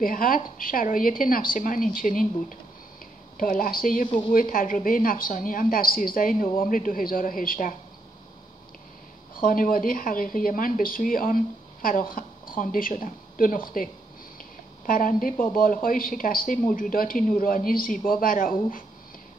به حد شرایط نفس من این چنین بود. تا لحظه وقوع تجربه نفسانی هم در 13 نوامبر 2018 خانواده حقیقی من به سوی آن فراخوانده شدم. دو نقطه. پرنده با بالهای شکسته موجوداتی نورانی زیبا و رعوف.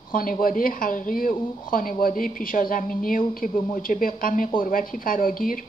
خانواده حقیقی او خانواده پیشازمینی او که به موجب غم قربتی فراگیر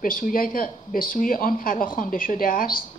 به سوی, به سوی آن فراخوانده شده است.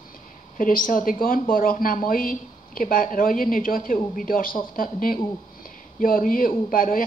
فرستادگان با راهنمایی که برای نجات او بیدار ساختن او یاروی او برای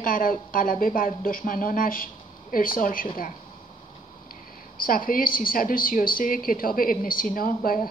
غلبه بر دشمنانش ارسال شدند. صفحه 333 کتاب ابن سینا و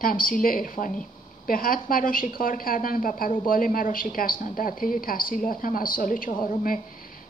تمثیل عرفانی. به حد مرا شکار کردند و پروبال مرا شکستند. در طی تحصیلاتم از سال چهارم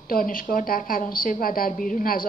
دانشگاه در فرانسه و در بیرون از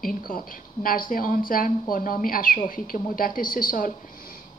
این کادر. نزد آن زن با نامی اشرافی که مدت سه سال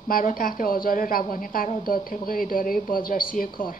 مرا تحت آزار روانی قرار داد طبق اداره بازرسی کار.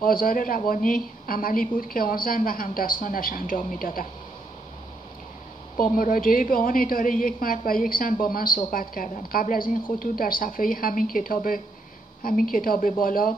آزار روانی عملی بود که آن زن و همدستانش انجام می‌دادند با مراجعه به آن اداره یک مرد و یک زن با من صحبت کردند. قبل از این خطوط در صفحه همین کتاب همین کتاب بالا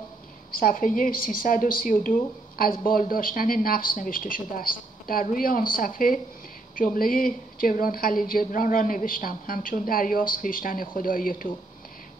صفحه 332 از بال داشتن نفس نوشته شده است. در روی آن صفحه جمله جبران خلیل جبران را نوشتم. همچون دریاست خیشتن خدایی تو.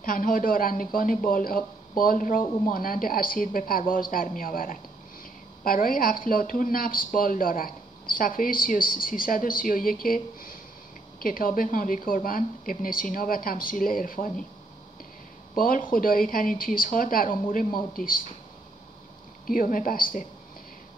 تنها دارندگان بال, بال را او مانند اسیر به پرواز در می آورد. برای افلاتون نفس بال دارد. صفحه 331 کتاب هانری کوربن ابن سینا و تمثیل عرفانی. بال خدایی ترین چیزها در امور مادی است. گیومه بسته.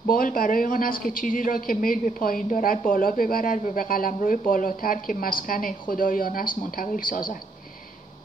بال برای آن است که چیزی را که میل به پایین دارد بالا ببرد و به قلمرو بالاتر که مسکن خدایان است منتقل سازد.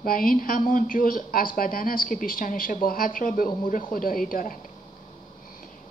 و این همان جز از بدن است که بیشترین شباهت را به امور خدایی دارد.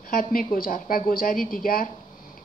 ختم گذر و گذری دیگر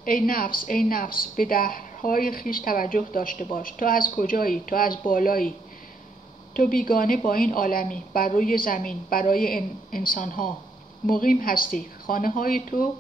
ای نفس ای نفس به درهای خیش توجه داشته باش. تو از کجایی؟ تو از بالایی. تو بیگانه با این عالمی بر روی زمین برای انسانها. مقیم هستی. خانه های تو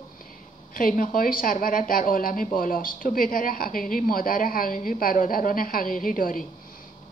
خیمه های سرورت در عالم بالاست. تو پدر حقیقی مادر حقیقی برادران حقیقی داری.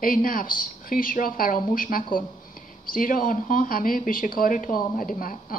ای نفس خیش را فراموش مکن. زیرا آنها همه به شکار تو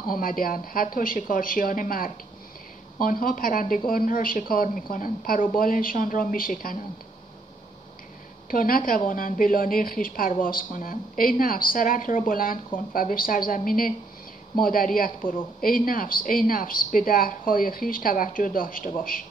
آمده اند حتی شکارچیان مرگ. آنها پرندگان را شکار می کنند پروبالشان را می شکنند تا نتوانند به لانه خیش پرواز کنند. ای نفس سرت را بلند کن و به سرزمین مادریت برو. ای نفس ای نفس به درهای خیش توجه داشته باش.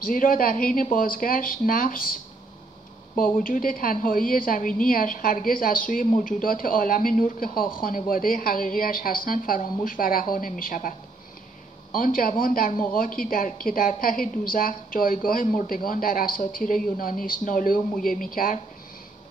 زیرا در حین بازگشت نفس با وجود تنهایی زمینیش هرگز از سوی موجودات عالم نور که خانواده حقیقیش هستند فراموش و رها نمی شود. آن جوان در مقاکی در... که در ته دوزخ جایگاه مردگان در اساطیر یونانی است. ناله و مویه می کرد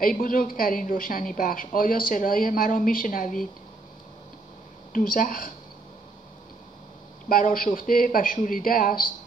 ای بزرگترین روشنی بخش آیا سرای مرا میشنوید؟ دوزخ براشفته و شوریده است.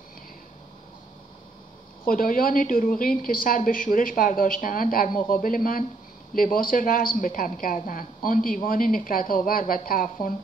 خدایان دروغین که سر به شورش برداشتند در مقابل من لباس رزم به تن کردند آن دیوان نفرت آور و تعفن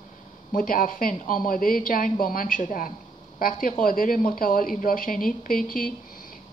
متعفن آماده جنگ با من شدند وقتی قادر متعال این را شنید پیکی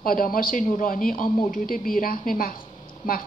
آداماس نورانی آن موجود بیرحم مخ...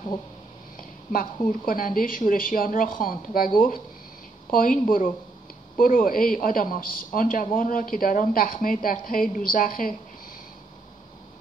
مخور کننده شورشیان را خواند و گفت پایین برو برو ای آداماس. آن جوان را که در آن دخمه در ته دوزخ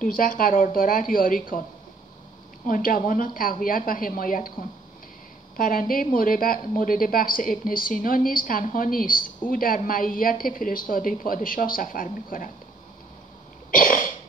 دوزخ قرار دارد یاری کن. آن جوان را تقویت و حمایت کن. پرنده مورد بحث ابن سینا نیز تنها نیست. او در معیت فرستاده پادشاه سفر می کند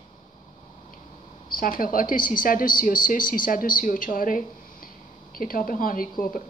صفحات 333 334 کتاب هانری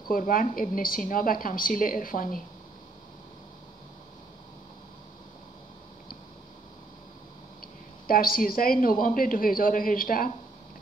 کوربن ابن سینا و تمثیل عرفانی. در 13 نوامبر 2018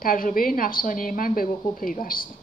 تجربه نفسانی من به وقوع پیوست.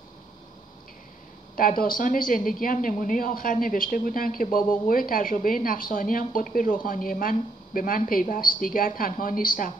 در داستان زندگیم نمونه آخر نوشته بودم که با وقوع تجربه نفسانی هم قطب روحانی من به من پیوست. دیگر تنها نیستم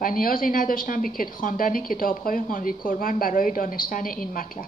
و نیازی نداشتم به خواندن کتاب های هانری کورمن برای دانستن این مطلب.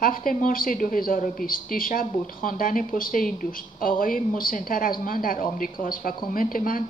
هفته مارس 2020 دیشب بود. خواندن پست این دوست. آقای مسنتر از من در آمریکاست و کامنت من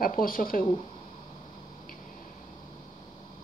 و پاسخ او.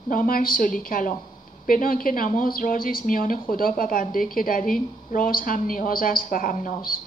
نامش سولی کلام. بدان که نماز رازی است میان خدا و بنده که در این راز هم نیاز است و هم ناز.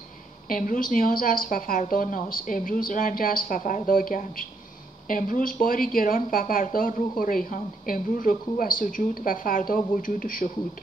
امروز نیاز است و فردا ناز. امروز رنج است و فردا گنج. امروز باری گران و فردا روح و ریحان. امروز رکوع و سجود و فردا وجود و شهود.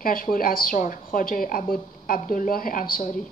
کشف الاسرار خاجه عبدالله انصاری.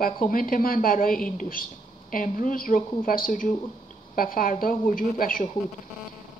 و کامنت من برای این دوست. امروز رکوع و سجود و فردا وجود و شهود.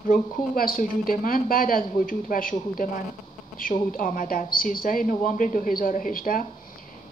رکوع و سجود من بعد از وجود و شهود من شهود آمدن. 13 نوامبر 2018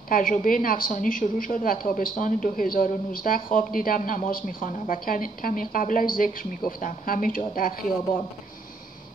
تجربه نفسانی شروع شد و تابستان 2019 خواب دیدم نماز می‌خوانم و کمی قبلش ذکر می‌گفتم. همه جا در خیابان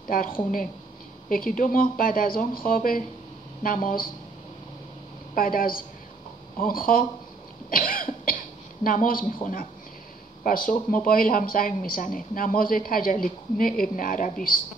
در خونه. یکی دو ماه بعد از آن خواب نماز بعد از آن خواب نماز می‌خونم و صبح موبایل هم زنگ می‌زنه. نماز تجلی کنه ابن عربی است.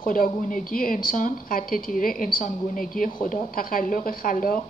خداگونگی انسان خط تیره انسانگونگی خدا تخلق خلاق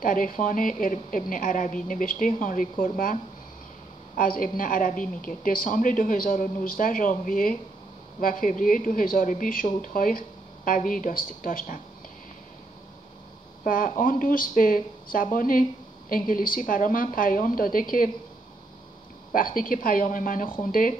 در عرفان ابن عربی. نوشته هانری کوربن از ابن عربی میگه دسامبر 2019 ژانویه و فوریه 2020 شهودهای قوی داشتم و آن دوست به زبان انگلیسی برای من پیام داده که وقتی که پیام منو خونده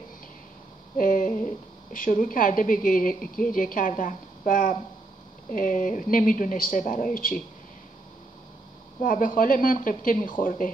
شروع کرده به گریه کردن و نمی‌دونسته برای چی. و به حال من قبطه میخورده.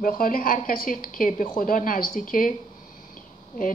به حال هر کسی که به خدا نزدیکه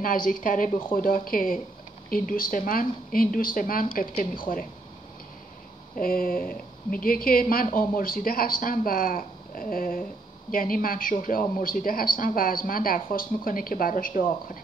نزدیکتره به خدا که این دوست من این دوست من قبطه می‌خوره. میگه که من آمرزیده هستم و یعنی من شهره آمرزیده هستم و از من درخواست می‌کنه که براش دعا کنم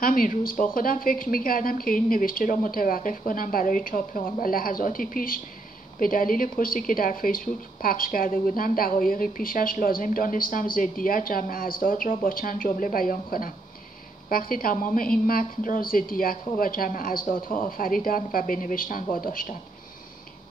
همین روز با خودم فکر می‌کردم که این نوشته را متوقف کنم برای چاپ آن و لحظاتی پیش به دلیل پستی که در فیسبوک پخش کرده بودم دقایقی پیشش لازم دانستم زدیت جمع ازداد را با چند جمله بیان کنم. وقتی تمام این متن را زدیت ها و جمع ازدادها آفریدند و به نوشتن واداشتند.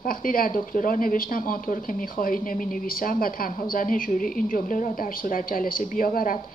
وقتی در دکترا نوشتم آنطور که می‌خواهید نمی نویسم و تنها زن جوری این جمله را در صورت جلسه بیاورد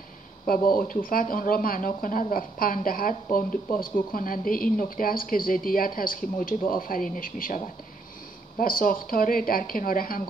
و با عطوفت آن را معنا کند و پند دهد بازگو کننده این نکته است که زدیت است که موجب آفرینش می شود و ساختار در کنار هم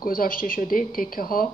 گذاشته شده تکه ها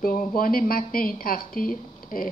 به عنوان متن این تختی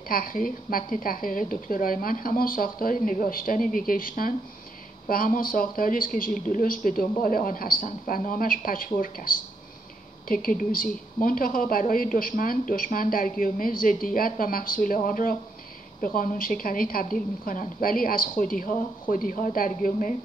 تحقیق متن تحقیق دکترای من همان ساختار نوشتن ویگشتن و همان ساختاری است که ژیلدولوس به دنبال آن هستند و نامش پچورک است تکه دوزی منتها برای دشمن دشمن در گیومه زدیت و محصول آن را به قانون شکنی تبدیل می کنند ولی از خودیها خودیها در گیومه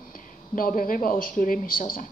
نابغه و اسطوره می سازند.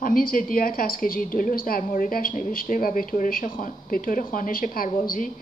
همین زدیت است که جیدولوس در موردش نوشته و به طور خانش پروازی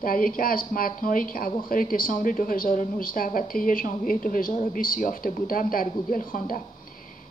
در یکی از متنهایی که اواخر دسامبر 2019 و طی ژانویه 2020 یافته بودم در گوگل خواندم.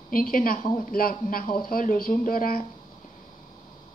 اینکه نهاد، نهادها لزوم دارند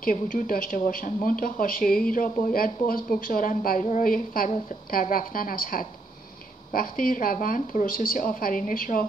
که وجود داشته باشند. منتها ای را باید باز بگذارند برای فراتر رفتن از حد. وقتی روند process آفرینش را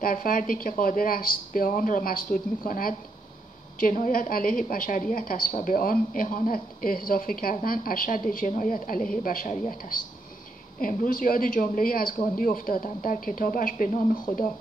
در فردی که قادر است به آن را مسدود می کند جنایت علیه بشریت است و به آن اهانت اضافه کردن اشد جنایت علیه بشریت است. امروز یاد جمله از گاندی افتادم. در کتابش به نام خدا.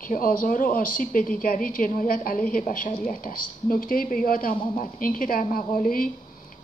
که آزار و آسیب به دیگری جنایت علیه بشریت است. نکته به یادم آمد. اینکه در مقاله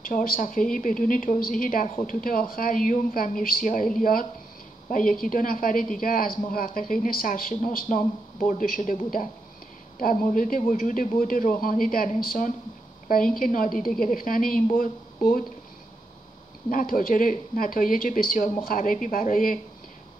چهار صفحه‌ای بدون توضیحی در خطوط آخر یونگ و میرسیا الیاد و یکی دو نفر دیگر از محققین سرشناس نام برده شده بودند. در مورد وجود بود روحانی در انسان و اینکه نادیده گرفتن این بود, بود نتایج بسیار مخربی برای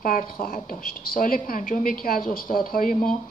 فرد خواهد داشت. سال پنجم یکی از استادهای ما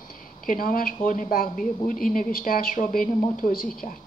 که نامش قرن بغبیه بود این نوشتهاش را بین ما توضیح کرد.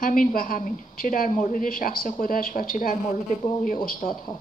همین و همین چه در مورد شخص خودش و چه در مورد باقی استادها.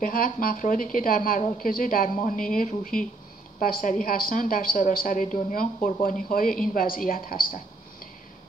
به حد افرادی که در مراکز درمانی روحی بستری هستند در سراسر دنیا قربانی های این وضعیت هستند.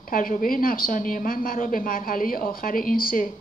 تجربه نفسانی من مرا به مرحله آخر این سه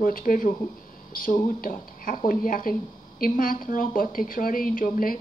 رتبه روح صعود داد. حق الیقین این متن را با تکرار این جمله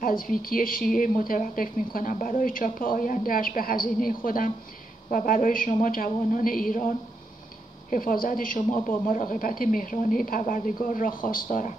از ویکی شیعه متوقف می کنم برای چاپ آیندهش به هزینه خودم و برای شما جوانان ایران حفاظت شما با مراقبت مهرانه پروردگار را خواست دارم.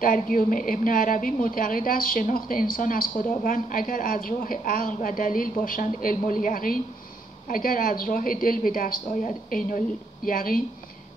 در گیوم ابن عربی معتقد است شناخت انسان از خداوند اگر از راه عقل و دلیل باشند علم الیقین اگر از راه دل به دست آید عین الیقین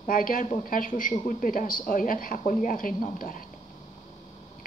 و اگر با کشف و شهود به دست آید حق الیقین نام دارد.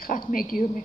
ختم گیومه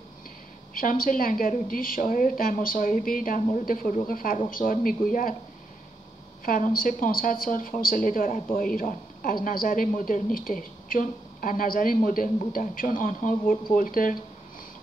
شمس لنگرودی شاعر در مصاحبه در مورد فروغ فرخزاد می‌گوید فرانسه 500 سال فاصله دارد با ایران. از نظر مدرنیته چون از نظر مدرن بودن چون آنها ولتر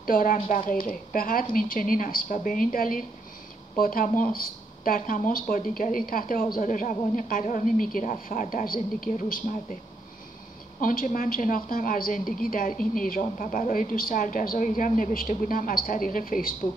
دارند و غیره. به حد این چنین است و به این دلیل با تماس در تماس با دیگری تحت آزار روانی قرار نمی‌گیرد فرد در زندگی روزمرده آنچه من شناختم از زندگی در این ایران و برای دوست الجزایری هم نوشته بودم از طریق فیسبوک.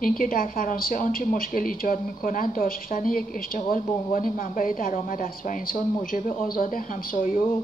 اینکه در فرانسه آنچه مشکل ایجاد می‌کنند داشتن یک اشتغال به عنوان منبع درآمد است و انسان موجب آزاد همسایه و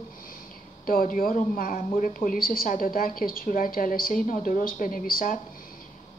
دادیار و معمور پلیس صدادر که صورت جلسه نادرست بنویسد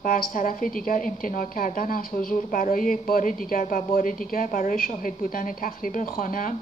و از طرف دیگر امتناع کردن از حضور برای بار دیگر و بار دیگر برای شاهد بودن تخریب خانم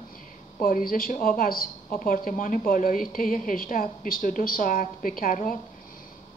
با ریزش آب از آپارتمان بالایی طی 18 22 ساعت به کرات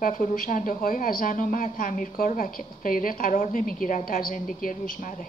و فروشنده های از زن و مرد تعمیرکار و غیره قرار نمی‌گیرد در زندگی روزمره.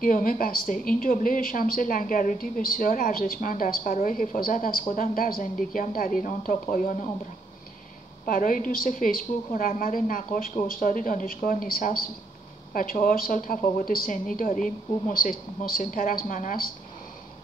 گیومه بسته. این جمله شمس لنگرودی بسیار ارزشمند است. برای حفاظت از خودم در زندگیم در ایران تا پایان عمرم. برای دوست فیسبوک هنرمند نقاش که استاد دانشگاه نیست است و چهار سال تفاوت سنی داریم او مسنتر از من است.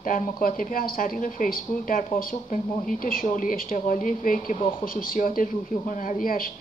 در مکاتبه از طریق فیسبوک در پاسخ به محیط شغلی اشتغالی وی که با خصوصیات روحی و هنریش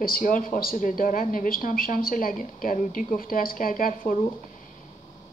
بسیار فاصله دارد نوشتم شمس گرودی گفته است که اگر فروغ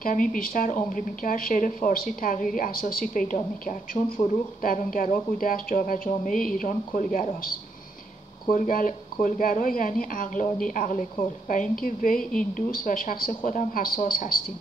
کمی بیشتر عمری می‌کرد شعر فارسی تغییری اساسی پیدا می‌کرد. چون فروغ درونگرا بوده است و جامعه ایران کلگراست. کلگرا یعنی عقلانی عقل کل و اینکه وی این دوست و شخص خودم حساس هستیم.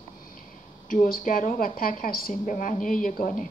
جزگرا و تک هستیم به معنی یگانه.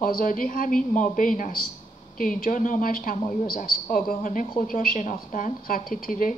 آزادی همین ما بین است که اینجا نامش تمایز است. آگاهانه خود را شناختن خط تیره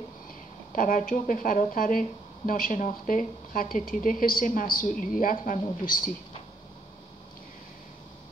توجه به فراتر ناشناخته خط تیره حس مسئولیت و نودوستی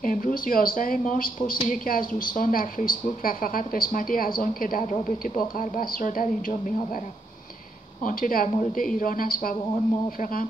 امروز 11 مارس پست یکی از دوستان در فیسبوک و فقط قسمتی از آن که در رابطه با غرب را در اینجا میآورم. آنچه در مورد ایران است و با آن موافقم.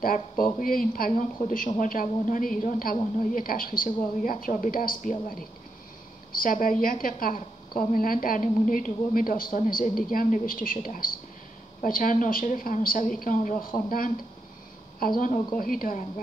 در باقی این پیام خود شما جوانان ایران توانایی تشخیص واقعیت را به دست بیاورید. سبعیت غرب کاملا در نمونه دوم داستان زندگی هم نوشته شده است. و چند ناشر فرانسوی که آن را خواندند از آن آگاهی دارند و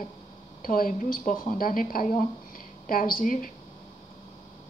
تا امروز با خواندن پیام در زیر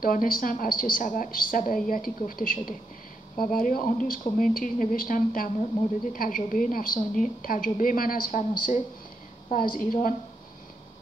دانستم از چه سبعیتی گفته شده و برای آن دوست کمنتی نوشتم در مورد تجربه نفسانی تجربه من از فرانسه و از ایران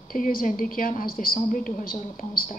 طی زندگیم از دسامبر 2015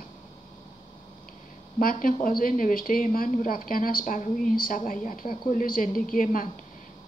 متن حاضر نوشته من نورافکن است بر روی این سبعیت و کل زندگی من.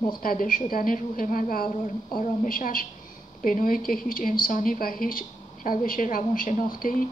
مقتدر شدن روح من و آرامشش به نوعی که هیچ انسانی و هیچ روش روانشناخته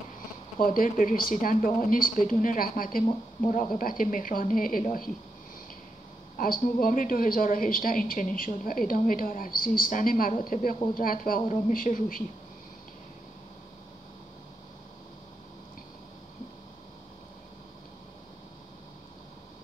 قادر به رسیدن به آن نیست بدون رحمت مراقبت مهرانه الهی. از نوامبر 2018 این چنین شد و ادامه دارد. زیستن مراتب قدرت و آرامش روحی.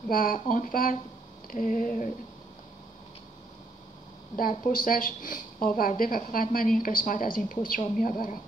و آن فرد در پستش آورده و فقط من این قسمت از این پست را میآورم.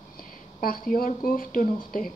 بختیار گفت دو نقطه.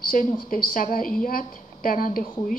سه نقطه سبعیت درند خویی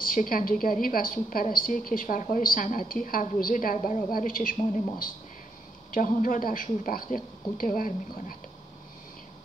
شکنجهگری و سودپرستی کشورهای صنعتی هر روزه در برابر چشمان ماست. جهان را در شوربختی قوتور می کند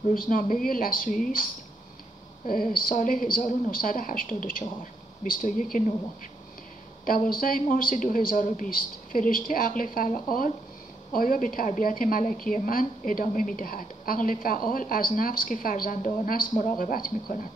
روزنامه لسوئیس سال 1984 21 نوامبر. 12 مارس 2020 فرشته عقل فعال آیا به تربیت ملکی من ادامه می دهد؟ عقل فعال از نفس که فرزندان است مراقبت می کند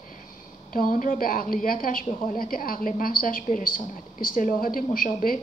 تا آن را به عقلیتش به حالت عقل محضش برساند. اصطلاحات مشابه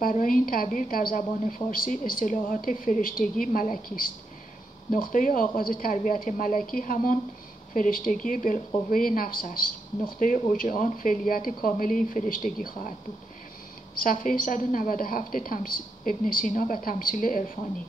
برای این تعبیر در زبان فارسی اصطلاحات فرشتگی ملکی است. نقطه آغاز تربیت ملکی همان فرشتگی بالقوه نفس است. نقطه اوج آن فعلیت کامل این فرشتگی خواهد بود. صفحه 197 ابن سینا و تمثیل عرفانی.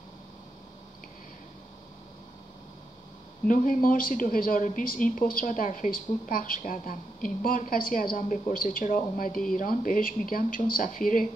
9 مارس 2020 این پست را در فیسبوک پخش کردم. این بار کسی ازم بپرسه چرا اومده ایران؟ بهش میگم چون سفیر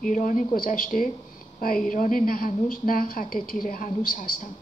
ایران گذشته و ایران نه هنوز نه خط تیره هنوز هستم.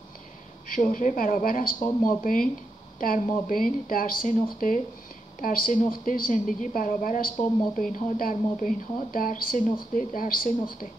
شهره برابر است با مابین در مابین در سه نقطه در سه نقطه زندگی برابر است با مابین ها در مابین ها در سه نقطه در سه نقطه.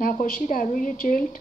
نقاشی در روی جلد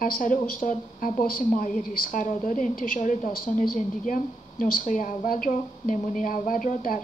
اثر استاد عباس معیری است. قرارداد انتشار داستان زندگیم نسخه اول را نمونه اول را در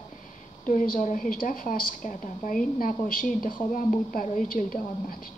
2018 فسخ کردم و این نقاشی انتخابم بود برای جلد آن متن.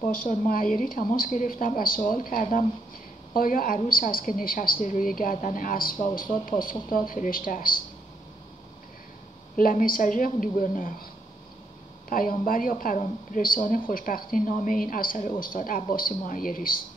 با استاد معیری تماس گرفتم و سوال کردم آیا عروس است که نشسته روی گردن اسب و استاد پاسخ داد فرشته است؟ لمساژر دوبرنر پیامبر یا رسان خوشبختی نام این اثر استاد عباس معیری است.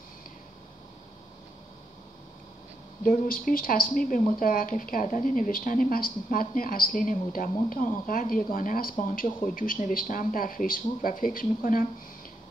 دو روز پیش تصمیم به متوقف کردن نوشتن متن اصلی نمودم. منتها آنقدر یگانه است با آنچه خودجوش نوشتم در فیسبوک و فکر می‌کنم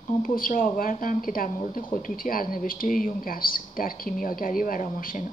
آن پست را آوردم که در مورد خطوطی از نوشته یونگ است در کیمیاگری و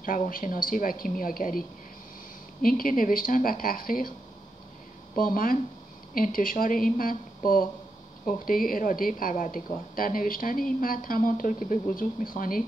روانشناسی و کیمیاگری. اینکه نوشتن و تحقیق با من انتشار این متن با عهده اراده پروردگار. در نوشتن این متن همانطور که به وضوح می‌خوانید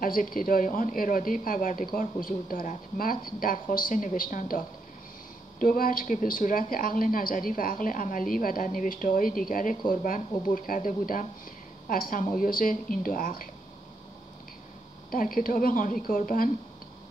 از ابتدای آن اراده پروردگار حضور دارد. متن درخواست نوشتن داد. دو وجه که به صورت عقل نظری و عقل عملی و در نوشته های دیگر کربن عبور کرده بودم از تمایز این دو عقل. در کتاب هانری کربن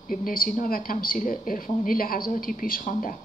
ابن سینا و تمثیل عرفانی لحظاتی پیش خواندم.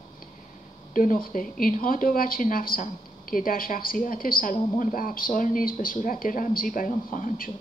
دو نقطه. اینها دو وجه نفسند که در شخصیت سلامان و ابسال نیز به صورت رمزی بیان خواهند شد.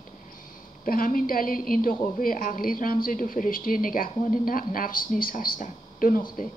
به همین دلیل این دو قوه عقلی رمز دو فرشته نگهبان نفس نیز هستند. دو نقطه.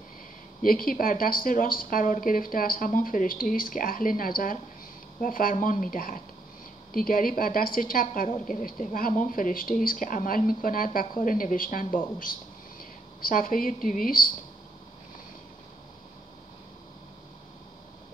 یکی بر دست راست قرار گرفته از همان فرشته است که اهل نظر و فرمان می دهد. دیگری بر دست چپ قرار گرفته و همان فرشته است که عمل می کند و کار نوشتن با اوست. صفحه دویست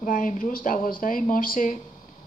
و امروز دوازده مارس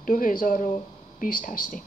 2020 هستیم.